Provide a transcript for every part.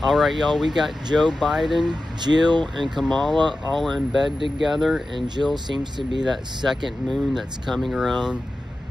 All right, y'all, we got Joe Biden, Jill, and Kamala all in bed together, and Jill seems to be that second moon that's coming around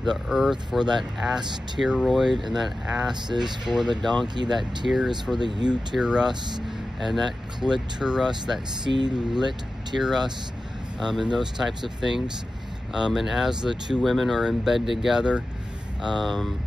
the earth for that asteroid, and that ass is for the donkey, that tear is for the uterus, and that clitoris, that c-lit-terus, um, and those types of things. Um, and as the two women are in bed together, um,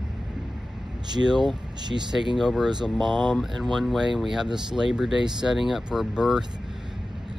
Jill, she's taking over as a mom in one way, and we have this Labor Day setting up for a birth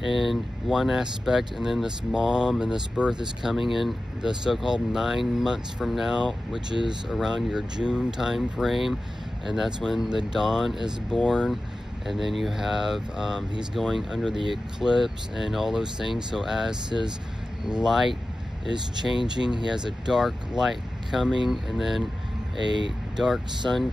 in one aspect, and then this mom and this birth is coming in the so-called nine months from now, which is around your June time frame, and that's when the dawn is born, and then you have, um, he's going under the eclipse and all those things, so as his light is changing, he has a dark light coming, and then a dark sun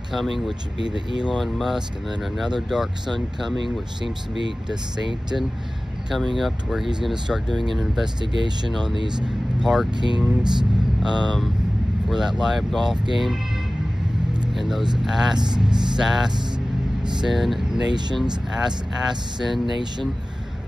coming, which would be the Elon Musk, and then another dark sun coming, which seems to be DeSatan coming up to where he's going to start doing an investigation on these parkings um, for that live golf game. And those ass sass sin nations ass ass sin nation.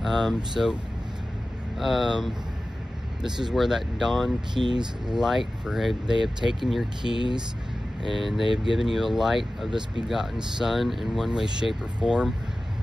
Um, so um, this is where that Don Keys light for they have taken your keys and they have given you a light of this begotten sun in one way shape or form.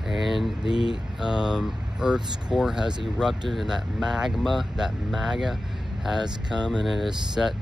And the um, earth's core has erupted and that magma that maga has come and it has set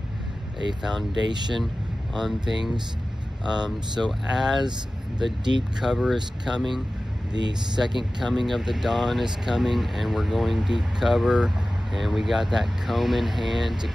a foundation on things. Um, so as the deep cover is coming the second coming of the dawn is coming and we're going deep cover and we got that comb in hand to,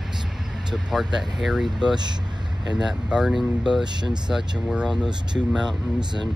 to part that hairy bush and that burning bush and such and we're on those two mountains and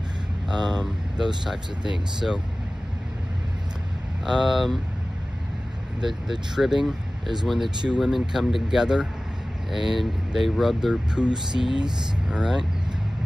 um, those types of things. So um, the, the tribbing is when the two women come together and they rub their pussies all right?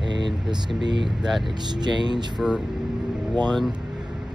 And this can be that exchange for one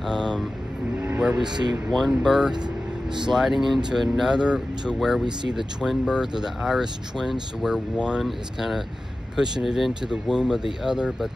um, where we see one birth sliding into another to where we see the twin birth or the iris twins to where one is kind of pushing it into the womb of the other but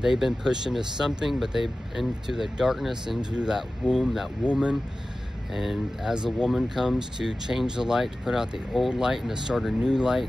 they've been pushed into something but they into the darkness into that womb that woman. And as the woman comes to change the light to put out the old light and to start a new light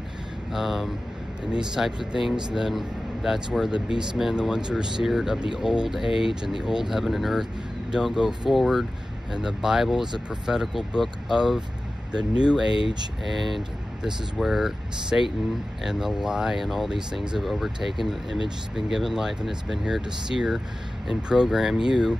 um, and these types of things then that's where the beast men the ones who are seared of the old age and the old heaven and earth don't go forward and the Bible is a prophetical book of the new age and this is where Satan and the lie and all these things have overtaken. The image has been given life and it's been here to sear and program you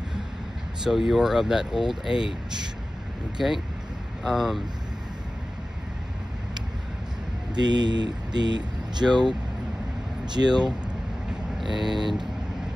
so you're of that old age. Okay? Um, the the Joe, Jill, and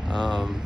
um,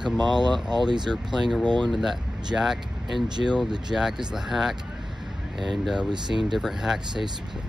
Kamala, all these are playing a role into that Jack and Jill. The Jack is the hack, and uh, we've seen different hacks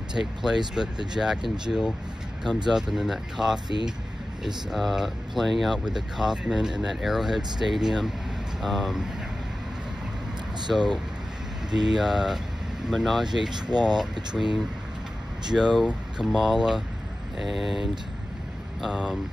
take place, but the Jack and Jill comes up, and then that coffee is uh, playing out with the Kauffman and that Arrowhead Stadium. Um, so the uh, menage a trois between Joe, Kamala, and um,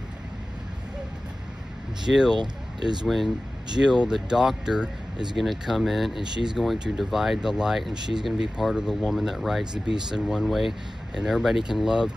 Jill is when Jill, the doctor, is going to come in and she's going to divide the light and she's going to be part of the woman that rides the beast in one way. And everybody can love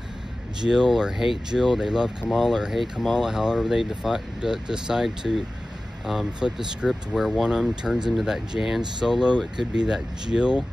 Jill or hate Jill. They love Kamala or hate Kamala, however they decide to um, flip the script where one of them turns into that Jan Solo. It could be that Jill.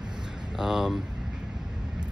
Um,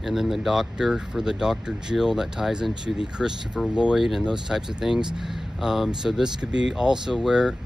and then the doctor for the Dr. Jill that ties into the Christopher Lloyd and those types of things. Um, so this could be also where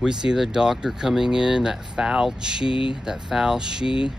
we see the doctor coming in, that foul chi, that foul she,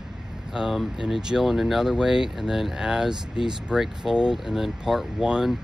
um, in a Jill in another way. And then as these break fold and then part one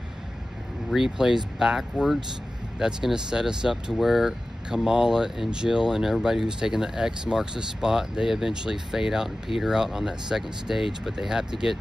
replays backwards, that's gonna set us up to where Kamala and Jill and everybody who's taking the X marks the spot, they eventually fade out and peter out on that second stage, but they have to get,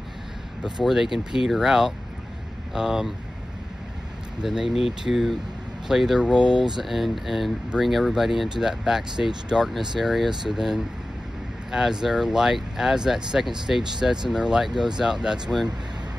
before they can peter out, um, then they need to play their roles and, and bring everybody into that backstage darkness area. So then as their light, as that second stage sets and their light goes out, that's when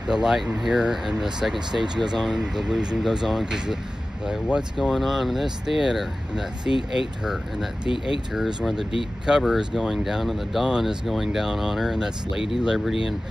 the light in here and the second stage goes on, the illusion goes on because like what's going on in this theater? And that theater and that theater is where the deep cover is going down and the dawn is going down on her. And that's lady liberty. And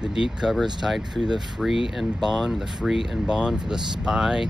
the deep cover is tied to the free and bond the free and bond for the spy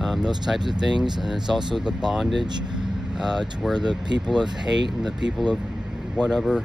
um, those types of things. And it's also the bondage uh, to where the people of hate and the people of whatever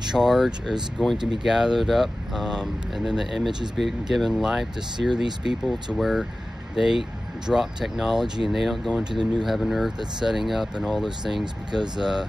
charge is going to be gathered up. Um, and then the image is being given life to sear these people to where they drop technology and they don't go into the new heaven earth that's setting up and all those things because uh,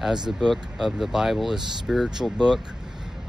as the book of the Bible is a spiritual book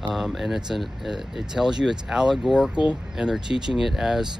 um, and it's an it tells you it's allegorical and they're teaching it as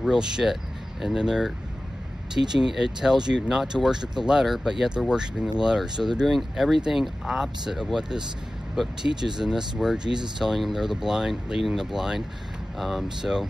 real shit and then they're teaching it tells you not to worship the letter but yet they're worshiping the letter so they're doing everything opposite of what this book teaches and this is where Jesus is telling them they're the blind leading the blind um, so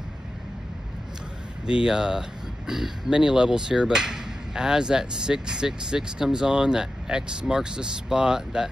the uh, many levels here, but as that 666 comes on, that X marks the spot. That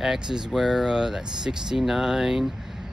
X is where uh, that 69,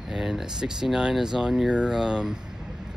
and that 69 is on your um,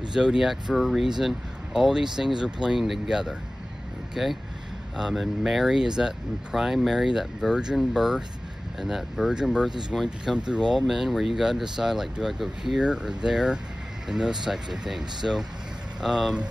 zodiac for a reason. All these things are playing together, okay? Um, and Mary is that prime Mary, that virgin birth, and that virgin birth is going to come through all men where you got to decide, like, do I go here or there, and those types of things. So, um,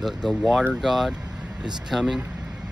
the, the water god is coming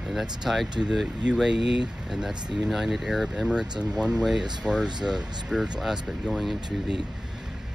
and that's tied to the UAE and that's the United Arab Emirates in one way as far as the spiritual aspect going into the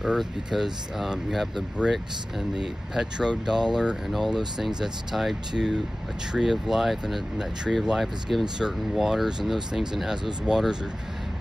earth because um, you have the BRICS and the petrodollar and all those things that's tied to a tree of life and, a, and, that tree of life is given certain waters and those things and as those waters are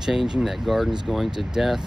changing that garden's going to death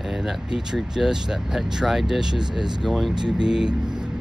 and that petri dish that petri dish is, is going to be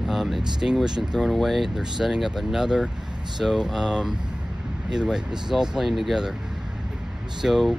um, extinguished and thrown away. They're setting up another. So um, either way, this is all playing together. So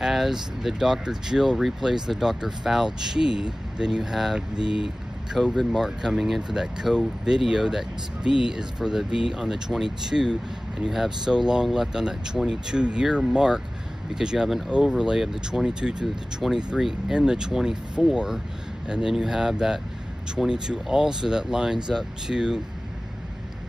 as the Dr. Jill replays the Dr. Fauci, then you have the COVID mark coming in for that co video. That V is for the V on the 22, and you have so long left on that 22 year mark because you have an overlay of the 22 to the 23 and the 24, and then you have that 22 also that lines up to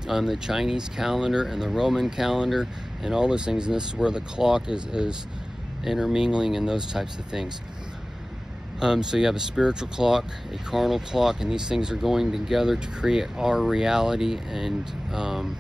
on the Chinese calendar and the Roman calendar and all those things. And this is where the clock is, is intermingling and those types of things. Um, so you have a spiritual clock, a carnal clock, and these things are going together to create our reality and um,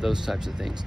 those types of things.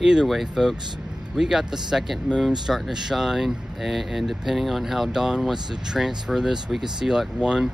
Either way, folks, we got the second moon starting to shine, and, and depending on how Dawn wants to transfer this, we can see like one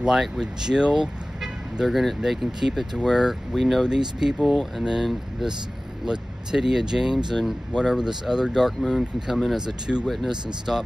light with Jill, they're gonna they can keep it to where we know these people, and then this Letitia James and whatever this other dark moon can come in as a two witness and stop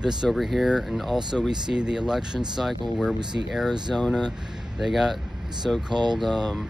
this over here. And also we see the election cycle where we see Arizona, they got so-called um,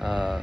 uh,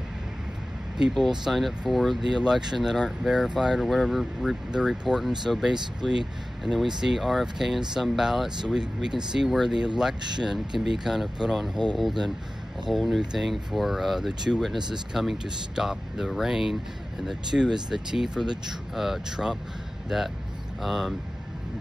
people sign up for the election that aren't verified or whatever re they're reporting. So basically, and then we see RFK in some ballots. So we, we can see where the election can be kind of put on hold and a whole new thing for uh, the two witnesses coming to stop the rain. And the two is the T for the tr uh, Trump. That um,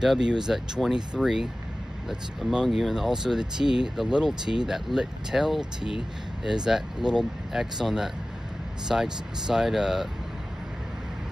W is that 23 that's among you. And also the T, the little t, that little t, is that little X on that side side uh,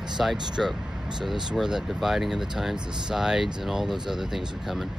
side stroke. So this is where that dividing of the times, the sides, and all those other things are coming.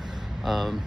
Um,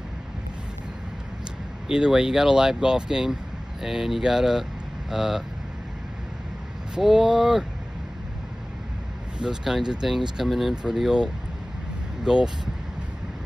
either way, you got a live golf game, and you got a uh, four those kinds of things coming in for the old golf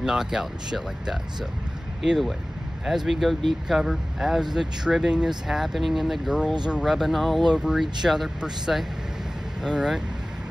knockout and shit like that. So either way, as we go deep cover, as the tribbing is happening and the girls are rubbing all over each other per se. All right.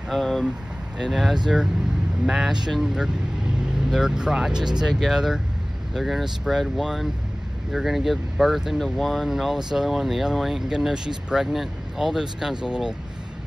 Um, and as they're mashing their, their crotches together, they're gonna spread one, they're gonna give birth into one and all this other one, the other one ain't gonna know she's pregnant. All those kinds of little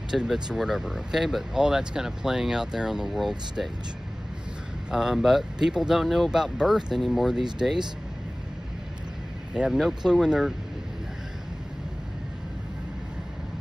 tidbits or whatever, okay? But all that's kind of playing out there on the world stage. Um, but people don't know about birth anymore these days. They have no clue when they're...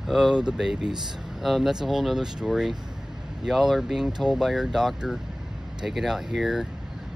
Oh, the babies. Um, that's a whole nother story. Y'all are being told by your doctor, take it out here.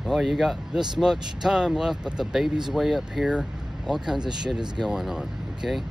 Oh, you got this much time left, but the baby's way up here. All kinds of shit is going on, okay?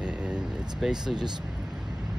And it's basically just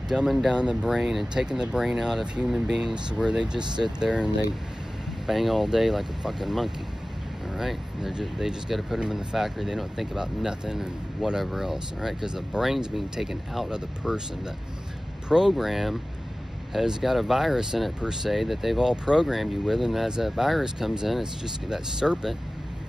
dumbing down the brain and taking the brain out of human beings to where they just sit there and they bang all day like a fucking monkey. All right, just, they just got to put them in the factory. They don't think about nothing and whatever else. All right, because the brain's being taken out of the person. That program has got a virus in it per se that they've all programmed you with, and as that virus comes in, it's just that serpent.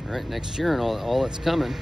right next year and all, all that's coming.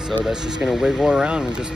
So that's just going to wiggle around and just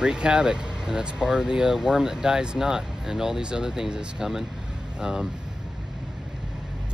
wreak havoc and that's part of the uh, worm that dies not and all these other things that's coming um,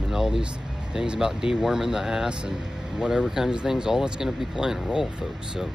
and all these things about deworming the ass and whatever kinds of things all that's going to be playing a role folks so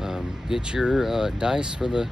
um, get your uh, dice for the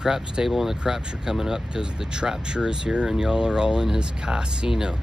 craps table and the craps are coming up because the trapture is here and y'all are all in his casino